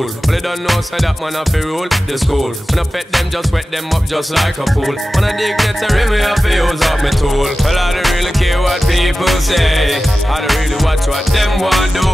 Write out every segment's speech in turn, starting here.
Well, they don't know, so that man have to rule the school. When I pet them, just wet them up just like a pool. When I dig get a rim, me have to use up my tool. Well, I don't really care what people say. I don't really watch what them want do.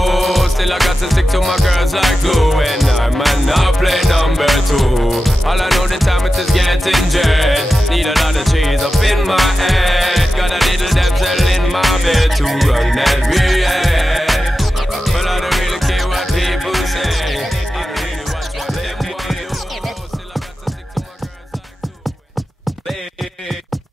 Still, I got to stick to my girls like glue. And I man now play number two. All I know the time it is getting jet. Need a lot of trees up in my head. Got a little damsel in my bed to run that real.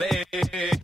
With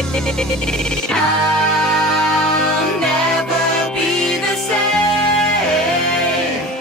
I'll never be the same.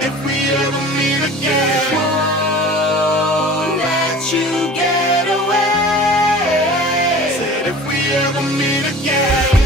If we ever meet again. Won't let you get away. Said If we ever meet again.